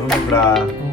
Ouro Pra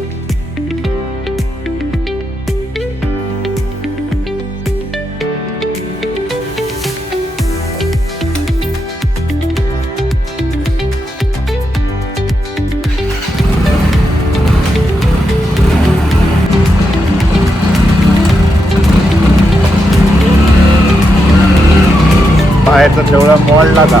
बाहेरचा तेवढा मॉलला का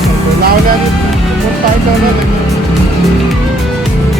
सांगतो कोण काय ठेवलं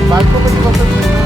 बायको कधी बसत नाही. ना.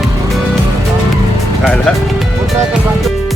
खायला कुत्रा तर बायको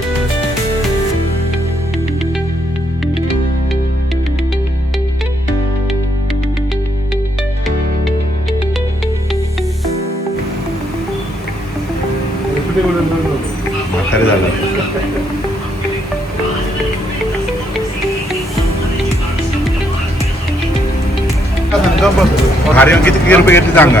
किती रुपये घेतले सांगा?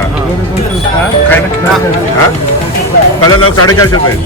काय ना हा? पहिला लोक साडेचारशे रुपये.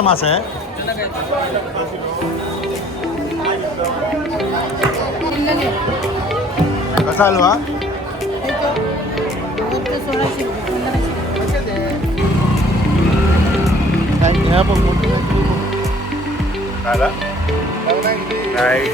कुठचा मासा आहे. कसा हलवा?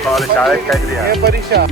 कॉलेज शाळेत काहीतरी आहे. हे परीक्षा.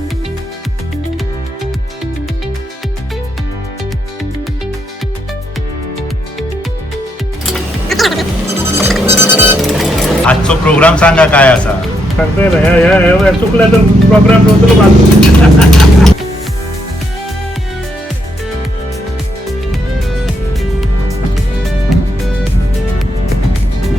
आजचा प्रोग्राम सांगा काय असा? सांगताय ना ह्या ह्या ह्या चुकल्या तर प्रोग्राम नव्हतं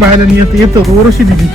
बाहेर येत येतो ओरशी दिली.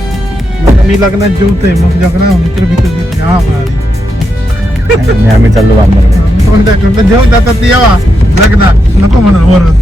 मग मी लग्नात जेवतोय मग लग्ना मित्र मित्र हा म्हणाली आम्ही चाललो म्हणलं जेवण जातात ते यावा. लग्नात. नको म्हणून वरच.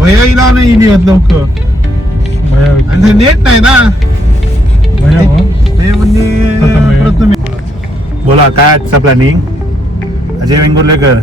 भैया इला नाही इली लवकर. आणि नेट नाही ना. ते म्हणजे प्रथम बोला काय आजचा प्लॅनिंग अजय वेंगुर्लेकर.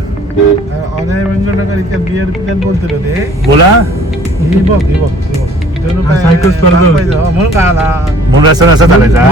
अजय वेंगणकर इतक्या बिअर पिल्यान बोलतो ते बोला. ही बघ ही बघ सायकल स्पर्धा म्हणून काय आला? म्हणून असं असं चालायचा? हा?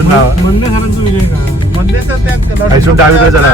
नाव म्हणण्यासारखा विजय का? मंदिरचं त्या ऐसून डावीकडे चला.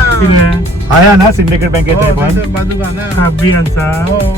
आहे ना सिंडिकेट बँकेत आहे पण त्याच्या बाजू का ना काबी यांचा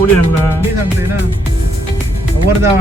यांना मी सांगते ना वर जावा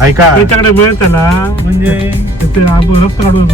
ऐका त्याच्याकडे वेळ त्याला म्हणजे ते आपण रक्त काढून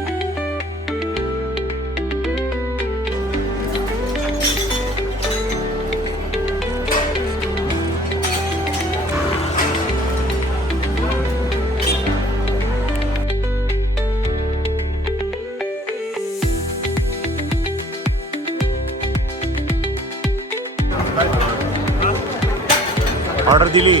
दिली.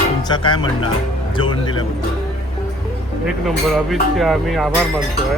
तुमचा काय म्हणणं? जेवण दिल्याबद्दल. एक नंबर अभिजचे आम्ही आभार मानतोय.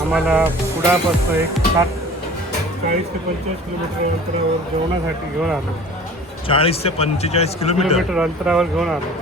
आम्हाला पुढापासून एक सात चाळीस ते पंचेचाळीस किलोमीटर अंतरावर जेवणासाठी घेऊन आलो. चाळीस ते पंचेचाळीस किलोमीटर? अंतरावर घेऊन आलो.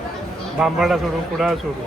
बांबाडा सोडून कुडाळ सोडून.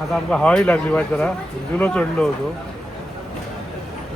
आता आमका हवाई लागली पाहिजे जरा. जुनं चढलो होतो.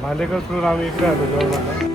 भालेकर सोडून आम्ही इकडे आलो जेवणाला.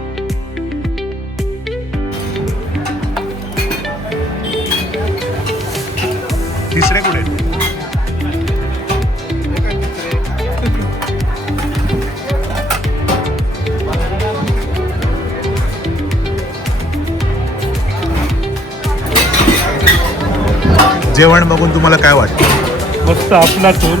जेवण बघून तुम्हाला काय वाटतं? मस्त आपलातून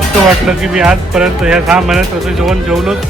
असं वाटलं की मी आजपर्यंत ह्या सहा महिन्यात असं जेवण जेवलोच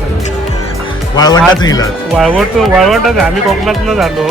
वाळवंटात नेलं वाळवट वाळवंटात आम्ही कोकणातनं झालो.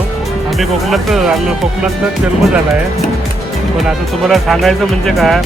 आम्ही कोकणातनं झालो कोकणातनं जन्म झाला आहे पण आता तुम्हाला सांगायचं म्हणजे काय?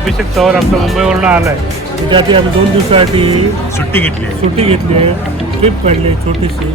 अभिषेक चव्हाण आमचा मुंबईवरून आला आहे त्याच्यासाठी आम्ही दोन दिवसासाठी सुट्टी घेतली सुट्टी घेतली आहे. ट्रिप काढली आहे छोटीशी.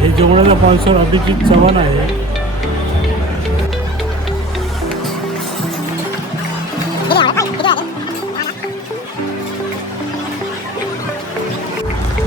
हे जेवणाचा स्पॉन्सर अभिजित चव्हाण आहे.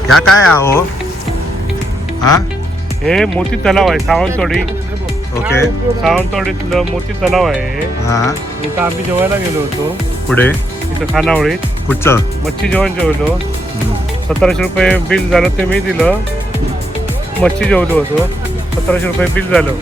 ह्या काय आहो? हा? हे मोती तलाव आहे सावंतवाडी. ओके. सावंतवाडीतलं मोती तलाव आहे. हा. इथं आम्ही जेवायला गेलो होतो. पुढे? इथं खानावळीत. कुठचं? मच्छी जेवण जेवलो. सतराशे रुपये बिल झालं ते मी दिलं. मच्छी जेवलो होतो. सतराशे रुपये बिल झालं.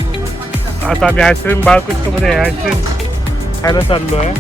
आता आम्ही आईस्क्रीम बाळकृष्णमध्ये आईस्क्रीम खायला चाललो आहे.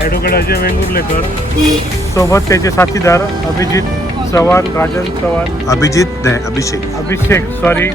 ॲडव्होकेट अजय वेंगुर्लेकर. सोबत त्याचे साथीदार अभिजित चव्हाण राजन चव्हाण. अभिजित नाही अभिषेक. अभिषेक सॉरी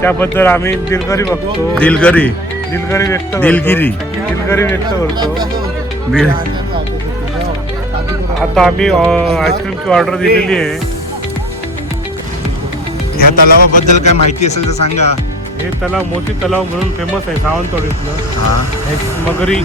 त्याबद्दल आम्ही दिलगिरी बघतो. दिलगरी. दिलगिरी व्यक्त करतो. दिलगिरी. दिलगिरी व्यक्त करतो. आता आम्ही आईस्क्रीमची ऑर्डर दिलेली आहे. ह्या तलावाबद्दल काय माहिती असेल तर सांगा. हे तलाव मोती तलाव म्हणून फेमस आहे सावंतवाडीतलं. हा. एक मगरी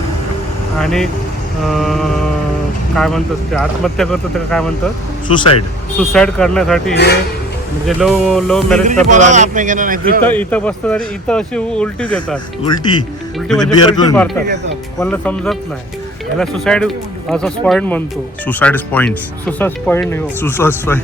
आणि काय म्हणतात ते आत्महत्या करतात त्याला काय म्हणतात? सुसाईड सुसाईड करण्यासाठी हे म्हणजे लो लो मॅरेज करतात आणि इथं इथं बसतात आणि इथं अशी उलटी देतात. उलटी. उलटी म्हणजे beer पलटी. मारतात. मला समजत नाही. याला सुसाईड असा पॉईंट म्हणतो. सुसाईड पॉइंट सुसास पॉईंट हो. सुसाईड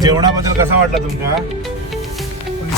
जेवणाबद्दल कसा वाटला तुमका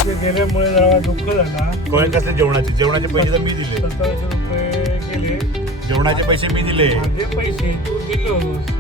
इथे गेल्यामुळे जरा दुःख झाला कोण कसले जेवणाचे. जेवणाचे पैसे तर मी दिले. सत्तावीसशे रुपये गेले. जेवणाचे पैसे मी दिले. माझे पैसे तू दिलोस.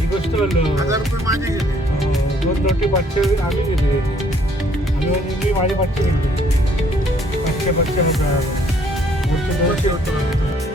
ही गोष्ट हजार रुपये माझे गेले. अं, दोन रोटी पाचशे आम्ही दिले. आम्ही मी माझे पाचशे दिले. पाचशे पाचशे हजार. वरचे दोनशे होतं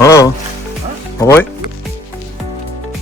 हो होय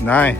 नाही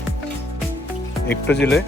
एकटं दिलंय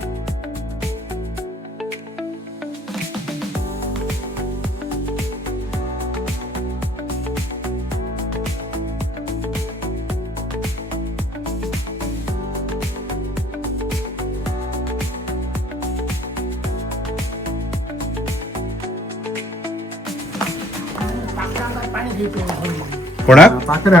कोणाक पाकरा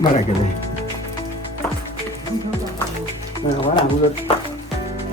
बरा केले.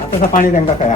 आता पाणी त्यांना काय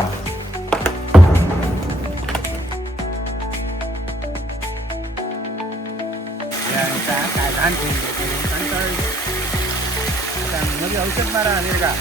औषध मारा का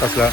कसला?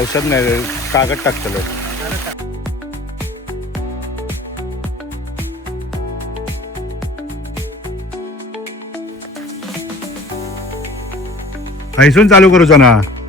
औषध नाही कागद टाकतलं. हैसून चालू करूचा ना गरज नाही एक मारू आहे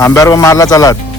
आंब्यावर मारला चालात.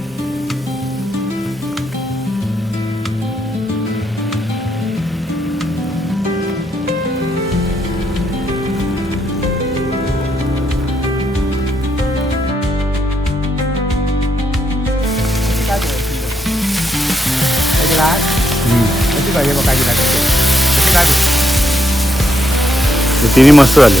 ते तिन्ही मस्त झाले.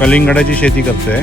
कलिंगडाची शेती करतोय.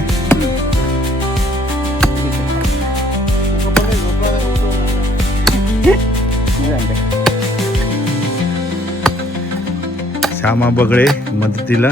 श्यामा बगळे मदतीला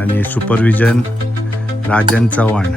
आणि सुपरविजन राजन चव्हाण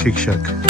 शिक्षक.